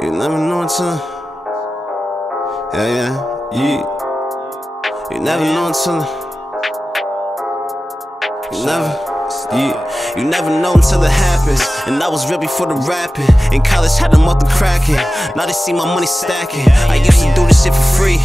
You never know until. Yeah, yeah, yeah. You never know until. You never. Yeah, you never know until it happens. And I was real before the rapping. In college, had them up the cracking. Now they see my money stacking. I used to do this shit for free.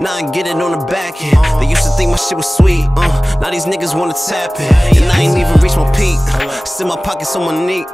Now I get it on the back end. They used to think my shit was sweet. Uh, now these niggas wanna tap it. And I ain't even reached my peak. Still my pockets on my knee.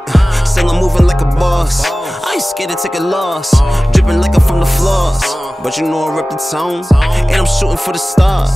Still I'm moving like a boss. I ain't scared to take a loss. Dripping like I'm from the floors. But you know I rep the tone. And I'm shooting for the stars.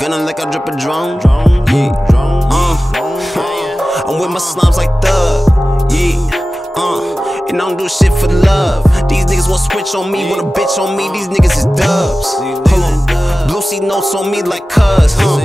Gunning like I drip a drone. Yeah. With my slums like Thug. Yeah. Uh, and I don't do shit for love. These niggas want switch on me, want a bitch on me. These niggas is dubs. Hold on. Blue C notes on me like cuz. Huh?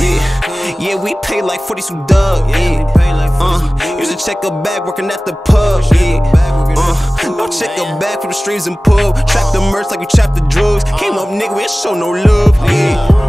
Yeah. Yeah, we pay like 40 some dub. Yeah. Uh, check a bag working at the pub. Yeah. Uh, now check a bag for the streams and pub. Trap the merch like we trap the drugs. Came up, nigga, we ain't show no love. Yeah.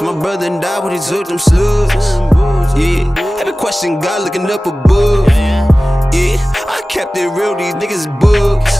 My brother died when he took them slugs. Yeah. Every question, God looking up above. Yeah. I kept it real, these niggas bugs.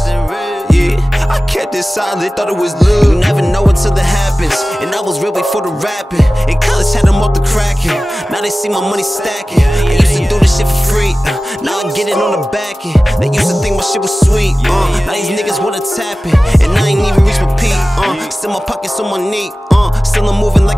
Yeah, I kept it solid, thought it was love. You never know until it happens. And I was real before the rapping. In college, had them off the cracking. Now they see my money stacking. I used to do this shit for free. uh, now I get it on the back end. They used to think my shit was sweet. Uh, now these niggas wanna tap it. And I ain't even reached my peak. Uh, still my pockets on my knee. Uh, still I'm moving like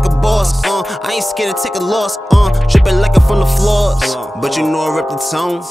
I ain't scared to take a loss. Uh, dripping like I'm from the floors. But you know I rep the tone.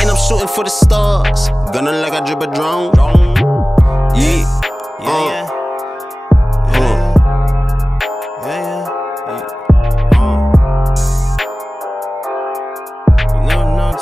And I'm shooting for the stars. Gunning like I drip a drone. Yeah. Uh.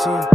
Star.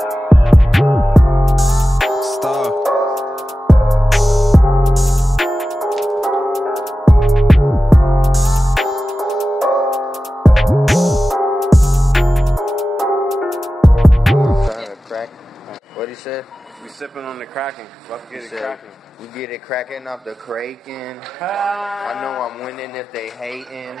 What he said? We sipping on the cracking. He get it cracking. We get it cracking off the kraken. I know I'm winning if they hating.